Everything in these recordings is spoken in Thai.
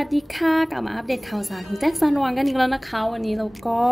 สวัสดีค่ะกลับมาอัปเดตข่าวสารของแจ็คสันวังกันอีกแล้วนะคะ วันนี้เราก็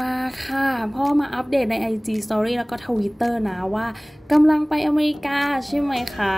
มาค่ะพ่อมาอัปเดตใน IG Story แล้วก็ Twitter นะว่ากำลังไปอเมริกาใช่ไหมคะ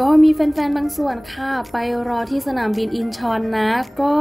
ก็มีแฟนๆ บางส่วนค่ะ ไปรอที่สนามบินอินชอนนะ ก็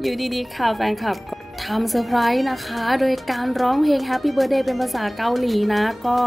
อยู่ดีๆ ค่ะแฟนคลับทำเซอร์ไพรส์นะคะ โดยการร้องเพลง Happy Birthday เป็นภาษาเกาหลีนะ ก็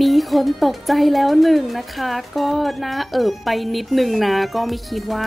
มีคนตกใจแล้วหนึ่งนะคะ ก็น่าเอิบไปนิดหนึ่งนะ ก็ไม่คิดว่า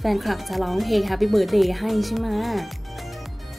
แฟนคลับจะร้องเพลง Happy Birthday ให้ใช่ไหม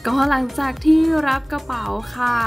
ก็หลังจากที่รับกระเป๋าค่ะ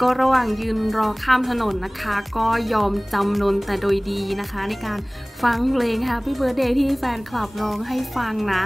ก็ระหว่างยืนรอข้ามถนนนะคะ ก็ยอมจำนนแต่โดยดีนะคะ ในการฟังเพลง Happy Birthday ที่แฟนคลับร้องให้ฟังนะ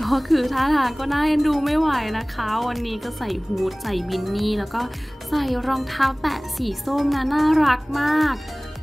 ก็คือท่าทางก็น่าเอ็นดูไม่ไหวนะคะ วันนี้ก็ใส่ฮูดใส่บินนี่ แล้วก็ใส่รองเท้าแตะสีส้มนะน่ารักมาก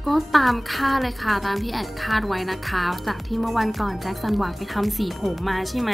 ก็ตามคาดเลยค่ะ ตามที่แอดคาดไว้นะคะ จากที่เมื่อวันก่อนแจ็คสันหวังไปทำสีผมมาใช่ไหม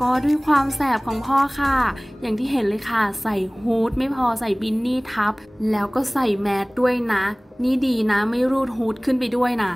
ก็ด้วยความแสบของพ่อค่ะ อย่างที่เห็นเลยค่ะ ใส่ฮูดไม่พอใส่บินนี่ทับ แล้วก็ใส่แมสด้วยนะ นี่ดีนะไม่รูดฮูดขึ้นไปด้วยนะ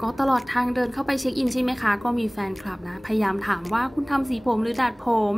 ก็ตลอดทางเดินเข้าไปเช็คอินใช่ไหมคะ ก็มีแฟนคลับนะ พยายามถามว่าคุณทำสีผมหรือดัดผม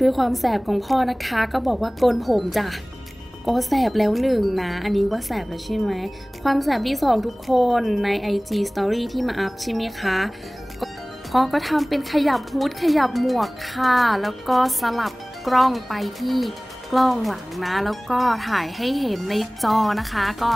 ด้วยความแสบของพ่อนะคะ ก็บอกว่าโกนผมจ้ะ ก็แสบแล้วหนึ่งนะ อันนี้ว่าแสบแล้วใช่ไหม ความแสบที่ 2 ทุกคนใน IG Story ที่มาอัพใช่ไหมคะก็พ่อก็ทำเป็นขยับฮูดขยับหมวกค่ะ แล้วก็สลับกล้องไปที่กล้องหลังนะ แล้วก็ถ่ายให้เห็นในจอนะคะ ก็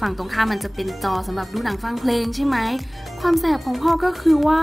ฝั่งตรงข้ามมันจะเป็นจอสำหรับดูหนังฟังเพลงใช่ไหม ความแสบของพ่อก็คือว่า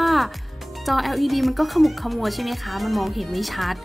จอ LED มันก็ขมุกขมัวใช่ไหมคะ มันมองเห็นไม่ชัด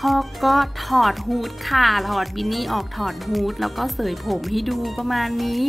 พ่อก็ถอดฮูดค่ะ ถอดบินนี่ออกถอดฮูดแล้วก็เสยผมให้ดูประมาณนี้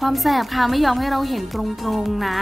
ความแสบค่ะไม่ยอมให้เราเห็นตรงๆนะ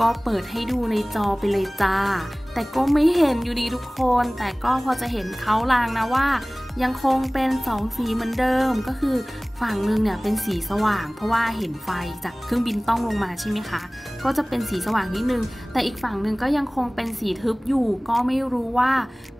ก็เปิดให้ดูในจอไปเลยจ้า แต่ก็ไม่เห็นอยู่ดีทุกคน แต่ก็พอจะเห็นเขาลางนะว่า ยังคงเป็นสองสีเหมือนเดิมก็คือฝั่งหนึ่งเนี่ยเป็นสีสว่าง เพราะว่าเห็นไฟจากเครื่องบินต้องลงมาใช่ไหมคะ ก็จะเป็นสีสว่างนิดนึง แต่อีกฝั่งหนึ่งก็ยังคงเป็นสีทึบอยู่ ก็ไม่รู้ว่า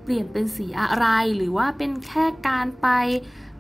เปลี่ยนเป็นสีอะไร หรือว่าเป็นแค่การไป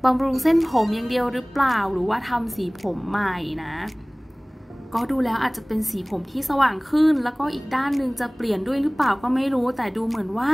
บำรุงเส้นผมอย่างเดียวหรือเปล่า หรือว่าทำสีผมใหม่นะก็ดูแล้วอาจจะเป็นสีผมที่สว่างขึ้น แล้วก็อีกด้านหนึ่งจะเปลี่ยนด้วยหรือเปล่าก็ไม่รู้ แต่ดูเหมือนว่า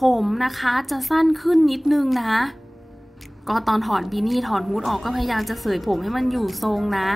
ผมนะคะจะสั้นขึ้นนิดนึงนะ ก็ตอนถอดบีนี่ถอดฮูดออกก็พยายามจะเสยผมให้มันอยู่ทรงนะ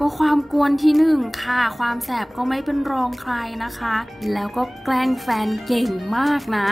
ก็ความกวนที่หนึ่งค่ะ ความแสบก็ไม่เป็นรองใครนะคะ แล้วก็แกล้งแฟนเก่งมากนะ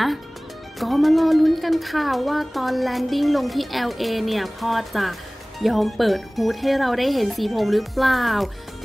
ก็มารอลุ้นกันค่ะว่าตอนแลนดิ้งลงที่ LA เนี่ยพ่อจะ ยอมเปิดฮูดให้เราได้เห็นสีผมหรือเปล่า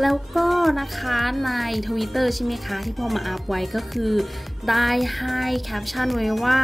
แล้วก็นะคะใน Twitter ใช่ไหมคะที่พ่อมาอัพไว้ก็คือ ได้ให้แคปชั่นไว้ว่า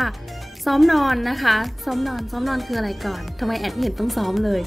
ซ้อมนอนนะคะ ซ้อมนอน ซ้อมนอนคืออะไรก่อนทำไมแอดไม่เห็นต้องซ้อมเลย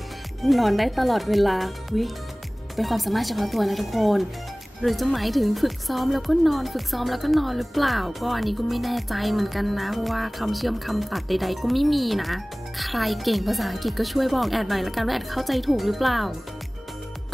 นอนได้ตลอดเวลาวิเป็นความสามารถเฉพาะตัวนะทุกคน หรือจะหมายถึงฝึกซ้อมแล้วก็นอนฝึกซ้อมแล้วก็นอนหรือเปล่า ก็อันนี้ก็ไม่แน่ใจเหมือนกันนะ เพราะว่าคำเชื่อมคำตัดใด ๆ ก็ไม่มีนะ ใครเก่งภาษาอังกฤษก็ช่วยบอกแอดหน่อยละกันว่าแอดเข้าใจถูกหรือเปล่า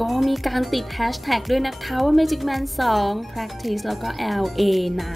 ก็มีการติดแฮชแท็กด้วยนะคะว่า Magic Man 2 practice แล้วก็ LA นะ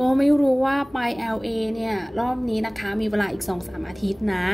ก็ไม่รู้ว่าไป LA เนี่ย รอบนี้นะคะมีเวลาอีก 2-3 อาทิตย์นะ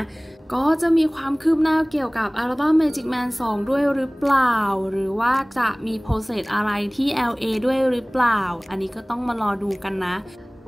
ก็จะมีความคืบหน้าเกี่ยวกับอัลบั้ม Magic Man 2 ด้วยหรือเปล่า หรือว่าจะมี process อะไรที่ LA ด้วยหรือเปล่า อันนี้ก็ต้องมารอดูกันนะ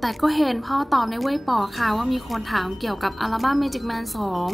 แต่ก็เห็นพ่อตอบในเว่ยปอค่ะว่ามีคนถามเกี่ยวกับอัลบั้ม Magic Man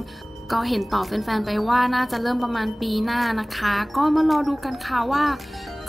2 ก็เห็นตอบแฟนๆไปว่าน่าจะเริ่มประมาณปีหน้านะคะ ก็มารอดูกันค่ะว่า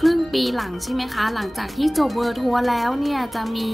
ครึ่งปีหลังใช่ไหมคะ หลังจากที่จบ World Tour แล้วเนี่ย จะมี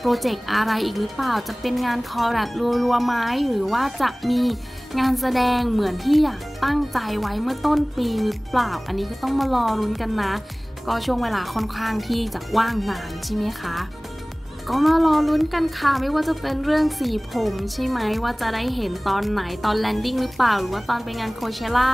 โปรเจกต์อะไรอีกหรือเปล่า จะเป็นงาน collabรัวๆไหมหรือว่าจะมีงานแสดงเหมือนที่อยากตั้งใจไว้เมื่อต้นปีหรือเปล่า อันนี้ก็ต้องมารอรุ้นกันนะ ก็ช่วงเวลาค่อนข้างที่จะว่างนานใช่ไหมคะ ก็มารอลุ้นกันค่ะ ไม่ว่าจะเป็นเรื่องสีผมใช่ไหมว่าจะได้เห็นตอนไหนตอนแลนดิ้งหรือเปล่า หรือว่าตอนไปงานโคเชล่า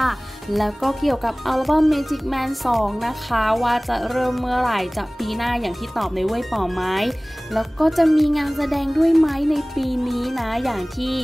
แล้วก็เกี่ยวกับอัลบั้ม Magic Man 2 นะคะ ว่าจะเริ่มเมื่อไหร่จะปีหน้าอย่างที่ตอบในเว้ยป่อไม้ แล้วก็จะมีงานแสดงด้วยไหมในปีนี้นะ อย่างที่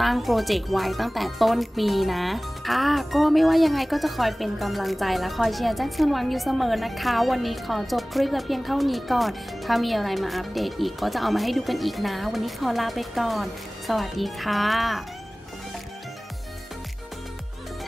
ตั้งโปรเจกต์ไว้ตั้งแต่ต้นปีนะ ค่ะก็ไม่ว่ายังไงก็จะคอยเป็นกำลังใจและคอยเชียร์แจ็คสันหวังอยู่เสมอนะคะ วันนี้ขอจบคลิปแต่เพียงเท่านี้ก่อน ถ้ามีอะไรมาอัปเดตอีกก็จะเอามาให้ดูกันอีกนะ วันนี้ขอลาไปก่อน สวัสดีค่ะ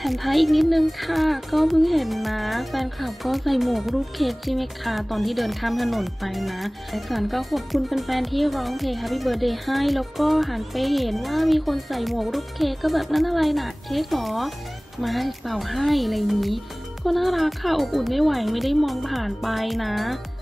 แฮมท้ายอีกนิดนึงค่ะ ก็เพิ่งเห็นนะ แฟนคลับก็ใส่หมวกรูปเค้กใช่ไหมคะตอนที่เดินข้ามถนนไปนะแจ็คสันก็ขอบคุณแฟนๆที่ร้องเพลง Happy Birthday ให้ แล้วก็หันไปเห็นว่ามีคนใส่หมวกรูปเค้กก็แบบนั้นอะไรน่ะเค้กหรอมาให้เป่าให้อะไรอย่างนี้ ก็น่ารักค่ะอบอุ่นไม่ไหวไม่ได้มองผ่านไปนะ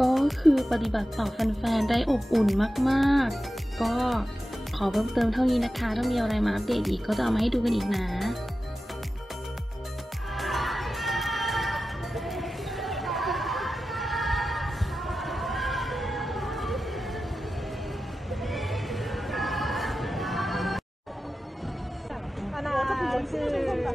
ก็คือปฏิบัติต่อแฟนๆได้อบอุ่นมากๆ ก็ขอเพิ่มเติมเท่านี้นะคะ ถ้ามีอะไรมาอัปเดตอีกก็จะเอามาให้ดูกันอีกนะ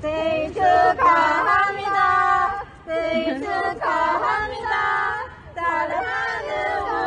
생일 축하합니다. 생일 축하합니다. 사랑하는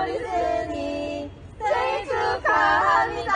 우리 승희 생일 축하합니다.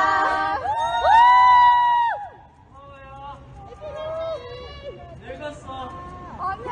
늙었어. 아니야,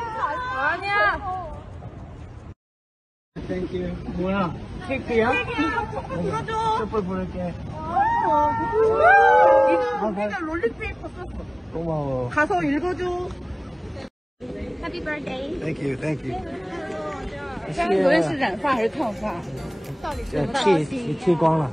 아니야. 땡큐. 뭐야? 케이크야? 불어줘. 촛불 부를게. 이거 우리가 롤링페이퍼 썼어. 고마워. 가서 읽어줘. Happy birthday. Thank you, thank you. 现在昨天是染发还是烫发？这剃，你剃光了。